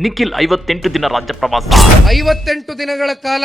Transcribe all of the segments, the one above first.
ನಿಖಿಲ್ ಐವತ್ತೆಂಟು ದಿನ ರಾಜ್ಯ ಪ್ರವಾಸ. ಐವತ್ತೆಂಟು ದಿನಗಳ ಕಾಲ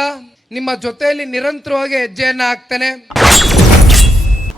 ನಿಮ್ಮ ಜೊತೆಯಲ್ಲಿ ನಿರಂತರವಾಗಿ ಹೆಜ್ಜೆಯನ್ನ ಹಾಕ್ತೇನೆ.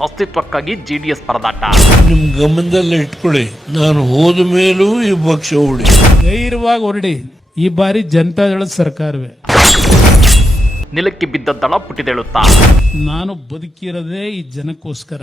ಅಸ್ತಿತ್ವಕ್ಕಾಗಿ ಜೆಡಿಎಸ್ ಪರದಾಟ. ನಿಮ್ ಗಮನದಲ್ಲಿ ಇಟ್ಕೊಳ್ಳಿ. ನಾನು ಹೋದ ಮೇಲೂ ಈ ಪಕ್ಷ ಓಡಿ. ಧೈರ್ಯವಾಗಿ ಹೊರಡಿ. ಈ ಬಾರಿ ಜನತಾದಳ ಸರ್ಕಾರವೇ. ನೆಲಕ್ಕೆ ಬಿದ್ದ ದಳ ಪುಟಿದೇಳುತ್ತಾ. ನಾನು ಬದುಕಿರೋದೇ ಈ ಜನಕ್ಕೋಸ್ಕರ.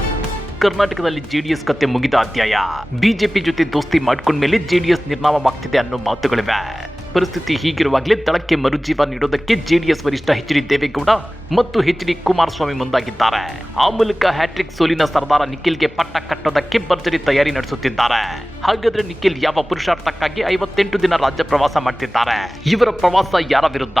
ಕರ್ನಾಟಕದಲ್ಲಿ ಜೆಡಿಎಸ್ ಕತೆ ಮುಗಿದ ಅಧ್ಯಾಯ. ಬಿಜೆಪಿ ಜೊತೆ ದೋಸ್ತಿ ಮಾಡ್ಕೊಂಡ್ಮೇಲೆ ಜೆಡಿಎಸ್ ನಿರ್ನಾಮವಾಗ್ತಿದೆ ಅನ್ನೋ ಮಾತುಗಳಿವೆ. ಪರಿಸ್ಥಿತಿ ಹೀಗಿರುವಾಗಲೇ ದಳಕ್ಕೆ ಮರುಜೀವ ನೀಡೋದಕ್ಕೆ ಜೆಡಿಎಸ್ ವರಿಷ್ಠ ಎಚ್ ಡಿ ದೇವೇಗೌಡ ಮತ್ತು ಎಚ್ ಡಿ ಕುಮಾರಸ್ವಾಮಿ ಮುಂದಾಗಿದ್ದಾರೆ. ಆ ಮೂಲಕ ಹ್ಯಾಟ್ರಿಕ್ ಸೋಲಿನ ಸರ್ದಾರ ನಿಖಿಲ್ಗೆ ಪಟ್ಟ ಕಟ್ಟೋದಕ್ಕೆ ಭರ್ಜರಿ ತಯಾರಿ ನಡೆಸುತ್ತಿದ್ದಾರೆ. ಹಾಗಾದ್ರೆ ನಿಖಿಲ್ ಯಾವ ಪುರುಷಾರ್ಥಕ್ಕಾಗಿ ಐವತ್ತೆಂಟು ದಿನ ರಾಜ್ಯ ಪ್ರವಾಸ ಮಾಡ್ತಿದ್ದಾರೆ? ಇವರ ಪ್ರವಾಸ ಯಾರ ವಿರುದ್ಧ?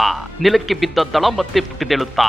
ನೆಲಕ್ಕೆ ಬಿದ್ದ ದಳ ಮತ್ತೆ ಪುಟ್ಟಿದೇಳುತ್ತಾ?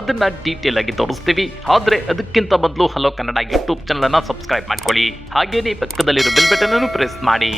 ಅದನ್ನ ಡೀಟೇಲ್ ಆಗಿ ತೋರಿಸ್ತೀವಿ. ಆದ್ರೆ ಅದಕ್ಕಿಂತ ಮೊದಲು ಹಲೋ ಕನ್ನಡ ಯೂಟ್ಯೂಬ್ ಚಾನಲ್ ಅನ್ನ ಸಬ್ಸ್ಕ್ರೈಬ್ ಮಾಡ್ಕೊಳ್ಳಿ. ಹಾಗೇನೇ ಪಕ್ಕದಲ್ಲಿರೋ ಬೆಲ್ ಬಟನ್ ಅನ್ನು ಪ್ರೆಸ್ ಮಾಡಿ.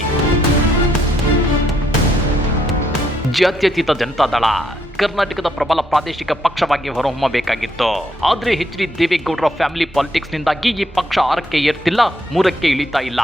ಜಾತ್ಯತೀತ ಜನತಾದಳ ಕರ್ನಾಟಕದ ಪ್ರಬಲ ಪ್ರಾದೇಶಿಕ ಪಕ್ಷವಾಗಿ ಹೊರಹೊಮ್ಮಬೇಕಾಗಿತ್ತು. ಆದ್ರೆ ಎಚ್ ಡಿ ದೇವೇಗೌಡರ ಫ್ಯಾಮಿಲಿ ಪಾಲಿಟಿಕ್ಸ್ ನಿಂದಾಗಿ ಈ ಪಕ್ಷ ಆರಕ್ಕೆ ಏರ್ತಿಲ್ಲ, ಮೂರಕ್ಕೆ ಇಳಿತಾ ಇಲ್ಲ.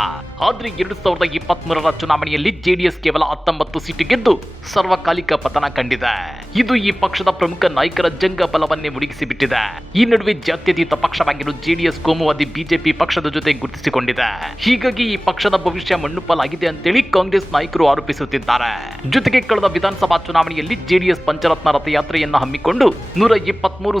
ಆದ್ರೆ ಎರಡು ಸಾವಿರದ ಇಪ್ಪತ್ತ್ ಮೂರರ ಚುನಾವಣೆಯಲ್ಲಿ ಜೆಡಿಎಸ್ ಕೇವಲ ಹತ್ತೊಂಬತ್ತು ಸೀಟು ಗೆದ್ದು ಸರ್ವಕಾಲಿಕ ಪತನ ಕಂಡಿದೆ. ಇದು ಈ ಪಕ್ಷದ ಪ್ರಮುಖ ನಾಯಕರ ಜಂಗ ಬಲವನ್ನೇ ಮುಳುಗಿಸಿಬಿಟ್ಟಿದೆ. ಈ ನಡುವೆ ಜಾತ್ಯತೀತ ಪಕ್ಷವಾಗಿರುವ ಜೆಡಿಎಸ್ ಕೋಮುವಾದಿ ಬಿಜೆಪಿ ಪಕ್ಷದ ಜೊತೆ ಗುರುತಿಸಿಕೊಂಡಿದೆ. ಹೀಗಾಗಿ ಈ ಪಕ್ಷದ ಭವಿಷ್ಯ ಮಣ್ಣುಪಾಲಾಗಿದೆ ಅಂತೇಳಿ ಕಾಂಗ್ರೆಸ್ ನಾಯಕರು ಆರೋಪಿಸುತ್ತಿದ್ದಾರೆ. ಜೊತೆಗೆ ಕಳೆದ ವಿಧಾನಸಭಾ ಚುನಾವಣೆಯಲ್ಲಿ ಜೆಡಿಎಸ್ ಪಂಚರತ್ನ ರಥಯಾತ್ರೆಯನ್ನ ಹಮ್ಮಿಕೊಂಡು ನೂರ ಇಪ್ಪತ್ಮೂರು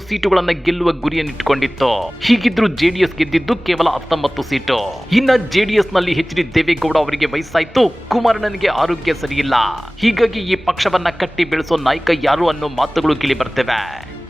ಸೀಟುಗಳನ್ನ ಗೆಲ್ಲುವ ಗುರಿಯನ್ನಿಟ್ಟುಕೊಂಡಿತ್ತು. ಹೀಗಿದ್ರು ಜೆಡಿಎಸ್ ಗೆದ್ದಿದ್ದು ಕೇವಲ ಹತ್ತೊಂಬತ್ತು ಸೀಟು. ಇನ್ನ ಜೆಡಿಎಸ್ನಲ್ಲಿ ಎಚ್ ಡಿ ದೇವೇಗೌಡ ಅವರಿಗೆ ವಯಸ್ಸಾಯ್ತು. ಕುಮಾರಣ್ಣನಿಗೆ ಆರೋಗ್ಯ ಸರಿಯಿಲ್ಲ. ಹೀಗಾಗಿ ಈ ಪಕ್ಷವನ್ನ ಕಟ್ಟಿ ಬೆಳೆಸೋ ನಾಯಕ ಯಾರು ಅನ್ನೋ ಮಾತುಗಳು ಕೇಳಿ ಬರ್ತವೆ.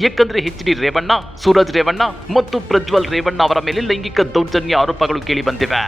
ಯಾಕಂದ್ರೆ ಎಚ್ ಡಿ ರೇವಣ್ಣ, ಸೂರಜ್ ರೇವಣ್ಣ ಮತ್ತು ಪ್ರಜ್ವಲ್ ರೇವಣ್ಣ ಅವರ ಮೇಲೆ ಲೈಂಗಿಕ ದೌರ್ಜನ್ಯ ಆರೋಪಗಳು ಕೇಳಿ ಬಂದಿವೆ.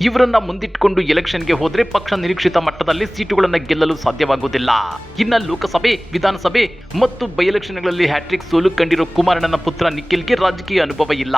ಇವರನ್ನ ಮುಂದಿಟ್ಕೊಂಡು ಎಲೆಕ್ಷನ್ಗೆ ಹೋದ್ರೆ ಪಕ್ಷ ನಿರೀಕ್ಷಿತ ಮಟ್ಟದಲ್ಲಿ ಸೀಟುಗಳನ್ನ ಗೆಲ್ಲಲು ಸಾಧ್ಯವಾಗುವುದಿಲ್ಲ. ಇನ್ನ ಲೋಕಸಭೆ, ವಿಧಾನಸಭೆ ಮತ್ತು ಬೈ ಎಲೆಕ್ಷನ್ಗಳಲ್ಲಿ ಹ್ಯಾಟ್ರಿಕ್ ಸೋಲು ಕಂಡಿರೋ ಕುಮಾರಣ್ಣನ ಪುತ್ರ ನಿಖಿಲ್ಗೆ ರಾಜಕೀಯ ಅನುಭವ ಇಲ್ಲ.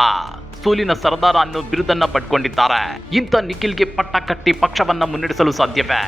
ಸೋಲಿನ ಸರದಾರ ಅನ್ನೋ ಬಿರುದನ್ನ ಪಡ್ಕೊಂಡಿದ್ದಾರೆ. ಇಂಥ ನಿಖಿಲ್ಗೆ ಪಟ್ಟ ಕಟ್ಟಿ ಪಕ್ಷವನ್ನ ಮುನ್ನಡೆಸಲು ಸಾಧ್ಯವೇ?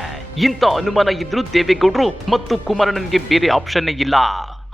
ಇಂಥ ಅನುಮಾನ ಇದ್ರೂ ದೇವೇಗೌಡರು ಮತ್ತು ಕುಮಾರಣ್ಣನಿಗೆ ಬೇರೆ ಆಪ್ಷನ್ನೇ ಇಲ್ಲ.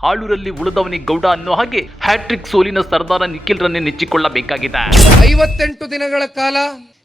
ಆಳೂರಲ್ಲಿ ಉಳಿದವನಿ ಗೌಡ ಅನ್ನೋ ಹಾಗೆ ಹ್ಯಾಟ್ರಿಕ್ ಸೋಲಿನ ಸರ್ದಾರ ನಿಖಿಲ್ರನ್ನೇ ನೆಚ್ಚಿಕೊಳ್ಳಬೇಕಾಗಿದೆ. ಐವತ್ತೆಂಟು ದಿನಗಳ ಕಾಲ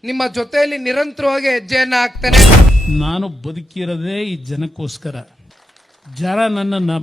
ನಿಮ್ಮ ಜೊತೆಯಲ್ಲಿ ನಿರಂತರವಾಗಿ ಹೆಜ್ಜೆಯನ್ನ ಹಾಕ್ತೇನೆ. ನಾನು ಬದುಕಿರೋದೇ ಈ ಜನಕ್ಕೋಸ್ಕರ. ಜನ ನನ್ನನ್ನು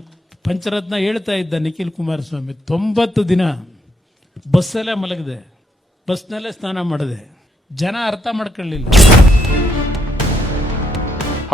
ಪಂಚರತ್ನ ಹೇಳ್ತಾ ಇದ್ದ ನಿಖಿಲ್ ಕುಮಾರಸ್ವಾಮಿ ತೊಂಬತ್ತು ದಿನ ಬಸ್ಸಲ್ಲೇ ಮಲಗಿದೆ. ಬಸ್ನಲ್ಲೇ ಸ್ನಾನ ಮಾಡಿದೆ. ಜನ ಅರ್ಥ ಮಾಡ್ಕೊಳ್ಳಿಲ್ಲ.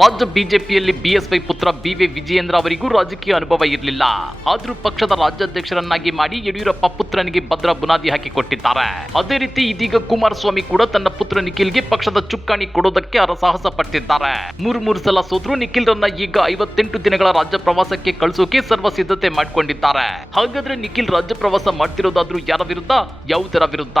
ರಾಜ್ಯ ಬಿಜೆಪಿಯಲ್ಲಿ ಬಿಎಸ್ವೈ ಪುತ್ರ ಬಿವಿ ವಿಜಯೇಂದ್ರ ಅವರಿಗೂ ರಾಜಕೀಯ ಅನುಭವ ಇರಲಿಲ್ಲ. ಆದರೂ ಪಕ್ಷದ ರಾಜ್ಯಾಧ್ಯಕ್ಷರನ್ನಾಗಿ ಮಾಡಿ ಯಡಿಯೂರಪ್ಪ ಪುತ್ರನಿಗೆ ಭದ್ರ ಬುನಾದಿ ಹಾಕಿಕೊಟ್ಟಿದ್ದಾರೆ. ಅದೇ ರೀತಿ ಇದೀಗ ಕುಮಾರಸ್ವಾಮಿ ಕೂಡ ತನ್ನ ಪುತ್ರ ನಿಖಿಲ್ಗೆ ಪಕ್ಷದ ಚುಕ್ಕಾಣಿ ಕೊಡೋದಕ್ಕೆ ಅರಸಾಹಸ ಪಟ್ಟಿದ್ದಾರೆ. ಮೂರು ಮೂರು ಸಲ ಸೋತ್ರು ನಿಖಿಲ್ರನ್ನ ಈಗ ಐವತ್ತೆಂಟು ದಿನಗಳ ರಾಜ್ಯ ಪ್ರವಾಸಕ್ಕೆ ಕಳಿಸೋಕೆ ಸರ್ವ ಸಿದ್ಧತೆ ಮಾಡಿಕೊಂಡಿದ್ದಾರೆ. ಹಾಗಾದ್ರೆ ನಿಖಿಲ್ ರಾಜ್ಯ ಪ್ರವಾಸ ಮಾಡ್ತಿರೋದಾದ್ರೂ ಯಾರ ವಿರುದ್ಧ? ಯಾವುದರ ವಿರುದ್ಧ?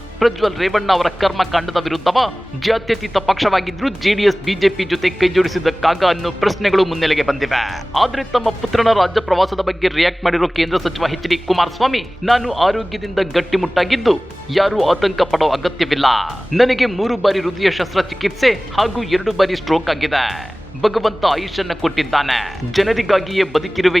ಪ್ರಜ್ವಲ್ ರೇವಣ್ಣ ಅವರ ಕರ್ಮಕಾಂಡದ ವಿರುದ್ಧವ? ಜಾತ್ಯತೀತ ಪಕ್ಷವಾಗಿದ್ರು ಜೆಡಿಎಸ್, ಬಿಜೆಪಿ ಜೊತೆ ಕೈ ಜೋಡಿಸಿದ್ದಕ್ಕಾಗ ಅನ್ನೋ ಪ್ರಶ್ನೆಗಳು ಮುನ್ನೆಲೆಗೆ ಬಂದಿವೆ. ಆದ್ರೆ ತಮ್ಮ ಪುತ್ರನ ರಾಜ್ಯ ಪ್ರವಾಸದ ಬಗ್ಗೆ ರಿಯಾಕ್ಟ್ ಮಾಡಿರೋ ಕೇಂದ್ರ ಸಚಿವ ಎಚ್ ಡಿ ಕುಮಾರಸ್ವಾಮಿ, ನಾನು ಆರೋಗ್ಯದಿಂದ ಗಟ್ಟಿಮುಟ್ಟಾಗಿದ್ದು ಯಾರೂ ಆತಂಕ ಪಡೋ ಅಗತ್ಯವಿಲ್ಲ. ನನಗೆ ಮೂರು ಬಾರಿ ಹೃದಯ ಶಸ್ತ್ರಚಿಕಿತ್ಸೆ ಹಾಗೂ ಎರಡು ಬಾರಿ ಸ್ಟ್ರೋಕ್ ಆಗಿದೆ. ಭಗವಂತ ಆಯುಷನ್ನ ಕೊಟ್ಟಿದ್ದಾನೆ. ಜನರಿಗಾಗಿಯೇ ಬದುಕಿರುವೆ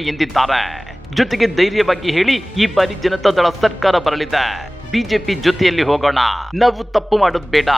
ಎಂದಿದ್ದಾರೆ. ಜೊತೆಗೆ ಧೈರ್ಯವಾಗಿ ಹೇಳಿ ಈ ಬಾರಿ ಜನತಾದಳ ಸರ್ಕಾರ ಬರಲಿದೆ. ಬಿಜೆಪಿ ಜೊತೆಯಲ್ಲಿ ಹೋಗೋಣ. ನಾವು ತಪ್ಪು ಮಾಡೋದು ಬೇಡ.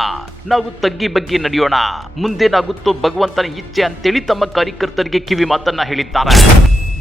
ನಾವು ತಗ್ಗಿ ಬಗ್ಗಿ ನಡೆಯೋಣ. ಮುಂದೇನಾಗುತ್ತೋ ಭಗವಂತನ ಇಚ್ಛೆ ಅಂತೇಳಿ ತಮ್ಮ ಕಾರ್ಯಕರ್ತರಿಗೆ ಕಿವಿ ಮಾತನ್ನ ಹೇಳಿದ್ದಾರೆ.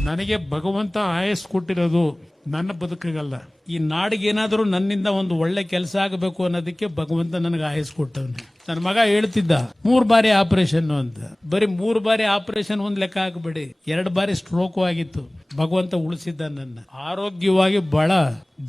ನನಗೆ ಭಗವಂತ ಆಯಸ್ ಕೊಟ್ಟಿರೋದು ನನ್ನ ಬದುಕಿಗಲ್ಲ. ಈ ನಾಡಿಗೆ ಏನಾದರೂ ನನ್ನಿಂದ ಒಂದು ಒಳ್ಳೆ ಕೆಲಸ ಆಗಬೇಕು ಅನ್ನೋದಕ್ಕೆ ಭಗವಂತ ನನಗೆ ಆಯಸ್ ಕೊಟ್ಟವನೆ. ನನ್ನ ಮಗ ಹೇಳ್ತಿದ್ದ, ಮೂರು ಬಾರಿ ಆಪರೇಷನ್ ಅಂತ. ಬರೀ ಮೂರು ಬಾರಿ ಆಪರೇಷನ್ ಒಂದ್ ಲೆಕ್ಕ ಹಾಕಬೇಡಿ. ಎರಡು ಬಾರಿ ಸ್ಟ್ರೋಕ್ ಆಗಿತ್ತು. ಭಗವಂತ ಉಳಿಸಿದ್ದ ನನ್ನ. ಆರೋಗ್ಯವಾಗಿ ಬಹಳ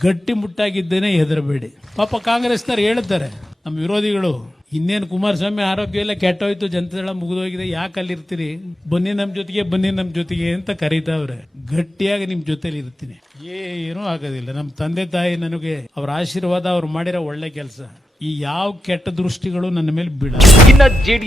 ಗಟ್ಟಿ ಮುಟ್ಟಾಗಿದ್ದೇನೆ ಹೆದರಬೇಡಿ. ಪಾಪ ಕಾಂಗ್ರೆಸ್ನವ್ರು ಹೇಳ್ತಾರೆ, ನಮ್ಮ ವಿರೋಧಿಗಳು ಇನ್ನೇನು ಕುಮಾರಸ್ವಾಮಿ ಆರೋಗ್ಯ ಎಲ್ಲ ಕೆಟ್ಟೋಯ್ತು ಜನತಾದಳ ಮುಗಿದೋಗಿದೆ, ಯಾಕೆ ಅಲ್ಲಿರ್ತೀರಿ? ಬನ್ನಿ ನಮ್ಮ ಜೊತೆಗೆ, ಬನ್ನಿ ನಮ್ಮ ಜೊತೆಗೆ ಅಂತ ಕರೀತಾವ್ರೆ. ಗಟ್ಟಿಯಾಗಿ ನಿಮ್ಮ ಜೊತೆಲಿ ಇರ್ತೀನಿ. ಏನೂ ಆಗೋದಿಲ್ಲ. ನಮ್ಮ ತಂದೆ ತಾಯಿ ನನಗೆ ಅವ್ರ ಆಶೀರ್ವಾದ ಅವ್ರು ಮಾಡಿರೋ ಒಳ್ಳೆ ಕೆಲಸ. ಈ ಯಾವ ಕೆಟ್ಟ ದೃಷ್ಟಿಗಳು ನನ್ನ ಮೇಲೆ ಬೀಳ ಇನ್ನ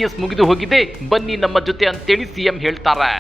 ಎಸ್ ಮುಗಿದು ಹೋಗಿದೆ. ಬನ್ನಿ ನಮ್ಮ ಜೊತೆ ಅಂತೇಳಿ ಸಿಎಂ ಹೇಳ್ತಾರೆ.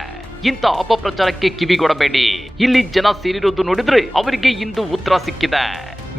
ಇಂಥ ಅಪಪ್ರಚಾರಕ್ಕೆ ಕಿವಿಗೊಡಬೇಡಿ ಇಲ್ಲಿ ಜನ ಸೇರಿರೋದು ನೋಡಿದ್ರೆ ಅವರಿಗೆ ಇಂದು ಉತ್ತರ ಸಿಕ್ಕಿದೆ.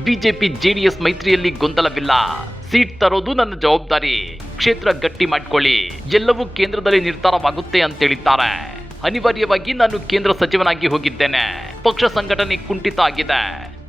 ಬಿಜೆಪಿ ಜೆಡಿಎಸ್ ಮೈತ್ರಿಯಲ್ಲಿ ಗೊಂದಲವಿಲ್ಲ. ಸೀಟ್ ತರೋದು ನನ್ನ ಜವಾಬ್ದಾರಿ. ಕ್ಷೇತ್ರ ಗಟ್ಟಿ ಮಾಡ್ಕೊಳ್ಳಿ. ಎಲ್ಲವೂ ಕೇಂದ್ರದಲ್ಲಿ ನಿರ್ಧಾರವಾಗುತ್ತೆ ಅಂತ ಹೇಳಿದ್ದಾರೆ ಅನಿವಾರ್ಯವಾಗಿ ನಾನು ಕೇಂದ್ರ ಸಚಿವನಾಗಿ ಹೋಗಿದ್ದೇನೆ. ಪಕ್ಷ ಸಂಘಟನೆ ಕುಂಠಿತ ಆಗಿದೆ.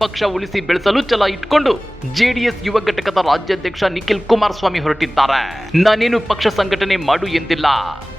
ಪಕ್ಷ ಉಳಿಸಿ ಬೆಳೆಸಲು ಛಲ ಇಟ್ಕೊಂಡು ಜೆಡಿಎಸ್ ಯುವ ಘಟಕದ ರಾಜ್ಯಾಧ್ಯಕ್ಷ ನಿಖಿಲ್ ಕುಮಾರಸ್ವಾಮಿ ಹೊರಟಿದ್ದಾರೆ. ನಾನೇನು ಪಕ್ಷ ಸಂಘಟನೆ ಮಾಡು ಎಂದಿಲ್ಲ.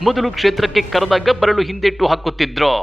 ಮೊದಲು ಕ್ಷೇತ್ರಕ್ಕೆ ಕರೆದಾಗ ಬರಲು ಹಿಂದೆಟ್ಟು ಹಾಕುತ್ತಿದ್ರು.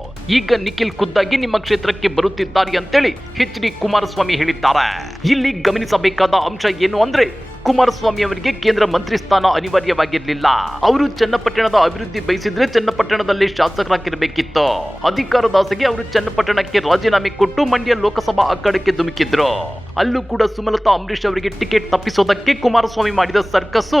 ಈಗ ನಿಖಿಲ್ ಖುದ್ದಾಗಿ ನಿಮ್ಮ ಕ್ಷೇತ್ರಕ್ಕೆ ಬರುತ್ತಿದ್ದಾರೆ ಅಂತೇಳಿ ಎಚ್ ಡಿ ಕುಮಾರಸ್ವಾಮಿ ಹೇಳಿದ್ದಾರೆ. ಇಲ್ಲಿ ಗಮನಿಸಬೇಕಾದ ಅಂಶ ಏನು ಅಂದ್ರೆ ಕುಮಾರಸ್ವಾಮಿ ಅವರಿಗೆ ಕೇಂದ್ರ ಮಂತ್ರಿ ಸ್ಥಾನ ಅನಿವಾರ್ಯವಾಗಿರ್ಲಿಲ್ಲ. ಅವರು ಚನ್ನಪಟ್ಟಣದ ಅಭಿವೃದ್ಧಿ ಬಯಸಿದ್ರೆ ಚನ್ನಪಟ್ಟಣದಲ್ಲಿ ಶಾಸಕರಾಗಿರ್ಬೇಕಿತ್ತು. ಅಧಿಕಾರದ ಆಸೆಗೆ ಅವರು ಚನ್ನಪಟ್ಟಣಕ್ಕೆ ರಾಜೀನಾಮೆ ಕೊಟ್ಟು ಮಂಡ್ಯ ಲೋಕಸಭಾ ಅಖಾಡಕ್ಕೆ ಧುಮುಕಿದ್ರು. ಅಲ್ಲೂ ಕೂಡ ಸುಮಲತಾ ಅಂಬರೀಶ್ ಅವರಿಗೆ ಟಿಕೆಟ್ ತಪ್ಪಿಸೋದಕ್ಕೆ ಕುಮಾರಸ್ವಾಮಿ ಮಾಡಿದ ಸರ್ಕಸ್ಸು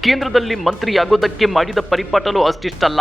ಕೇಂದ್ರದಲ್ಲಿ ಮಂತ್ರಿಯಾಗೋದಕ್ಕೆ ಮಾಡಿದ ಪರಿಪಾಟಲು ಅಷ್ಟಿಷ್ಟಲ್ಲ.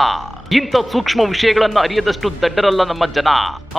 ಇಂಥ ಸೂಕ್ಷ್ಮ ವಿಷಯಗಳನ್ನ ಅರಿಯದಷ್ಟು ದಡ್ಡರಲ್ಲ ನಮ್ಮ ಜನ.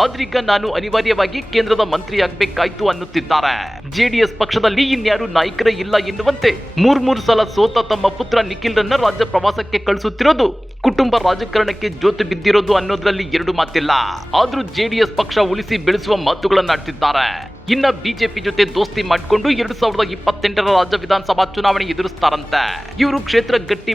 ಆದ್ರೀಗ ನಾನು ಅನಿವಾರ್ಯವಾಗಿ ಕೇಂದ್ರದ ಮಂತ್ರಿಯಾಗಬೇಕಾಯ್ತು ಅನ್ನುತ್ತಿದ್ದಾರೆ. ಜೆಡಿಎಸ್ ಪಕ್ಷದಲ್ಲಿ ಇನ್ಯಾರು ನಾಯಕರೇ ಇಲ್ಲ ಎನ್ನುವಂತೆ ಮೂರ್ ಮೂರು ಸಲ ಸೋತ ತಮ್ಮ ಪುತ್ರ ನಿಖಿಲ್ರನ್ನ ರಾಜ್ಯ ಪ್ರವಾಸಕ್ಕೆ ಕಳಿಸುತ್ತಿರೋದು. ಕುಟುಂಬ ರಾಜಕಾರಣಕ್ಕೆ ಜೋತು ಬಿದ್ದಿರೋದು ಅನ್ನೋದ್ರಲ್ಲಿ ಎರಡು ಮಾತಿಲ್ಲ. ಆದ್ರೂ ಜೆಡಿಎಸ್ ಪಕ್ಷ ಉಳಿಸಿ ಬೆಳೆಸುವ ಮಾತುಗಳನ್ನಾಡ್ತಿದ್ದಾರೆ ಇನ್ನ ಬಿಜೆಪಿ ಜೊತೆ ದೋಸ್ತಿ ಮಾಡಿಕೊಂಡು ಎರಡ್ ಸಾವಿರದ ಇಪ್ಪತ್ತೆಂಟರ ರಾಜ್ಯ ವಿಧಾನಸಭಾ ಚುನಾವಣೆ ಎದುರಿಸ್ತಾರಂತೆ. ಇವರು ಕ್ಷೇತ್ರ ಗಟ್ಟಿ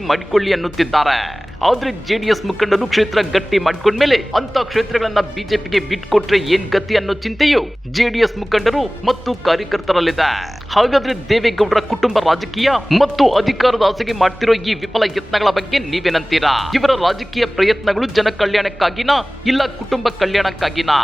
ಮಾಡಿಕೊಳ್ಳಿ ಅನ್ನುತ್ತಿದ್ದಾರೆ. ಆದ್ರೆ ಜೆಡಿಎಸ್ ಮುಖಂಡರು ಕ್ಷೇತ್ರ ಗಟ್ಟಿ ಮಾಡಿಕೊಂಡ್ಮೇಲೆ ಅಂತ ಕ್ಷೇತ್ರಗಳನ್ನ ಬಿಜೆಪಿಗೆ ಬಿಟ್ಕೊಟ್ರೆ ಏನ್ ಗತಿ ಅನ್ನೋ ಚಿಂತೆಯು ಜೆಡಿಎಸ್ ಮುಖಂಡರು ಮತ್ತು ಕಾರ್ಯಕರ್ತರಲ್ಲಿದೆ. ಹಾಗಾದ್ರೆ ದೇವೇಗೌಡರ ಕುಟುಂಬ ರಾಜಕೀಯ ಮತ್ತು ಅಧಿಕಾರದ ಆಸೆಗೆ ಮಾಡ್ತಿರೋ ಈ ವಿಫಲ ಯತ್ನಗಳ ಬಗ್ಗೆ ನೀವೇನಂತೀರಾ? ಇವರ ರಾಜಕೀಯ ಪ್ರಯತ್ನಗಳು ಜನ ಕಲ್ಯಾಣಕ್ಕಾಗಿನಾ ಇಲ್ಲ ಕುಟುಂಬ ಕಲ್ಯಾಣಕ್ಕಾಗಿನಾ?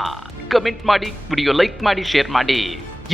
ಕಮೆಂಟ್ ಮಾಡಿ, ವಿಡಿಯೋ ಲೈಕ್ ಮಾಡಿ, ಶೇರ್ ಮಾಡಿ.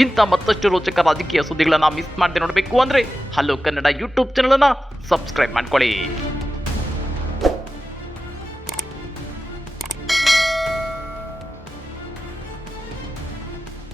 ಇಂಥ ಮತ್ತಷ್ಟು ರೋಚಕ ರಾಜಕೀಯ ಸುದ್ದಿಗಳನ್ನ ಮಿಸ್ ಮಾಡದೆ ನೋಡಬೇಕು ಅಂದ್ರೆ ಹಲೋ ಕನ್ನಡ ಯೂಟ್ಯೂಬ್ ಚಾನೆಲ್ ಅನ್ನ ಸಬ್ಸ್ಕ್ರೈಬ್ ಮಾಡ್ಕೊಳ್ಳಿ.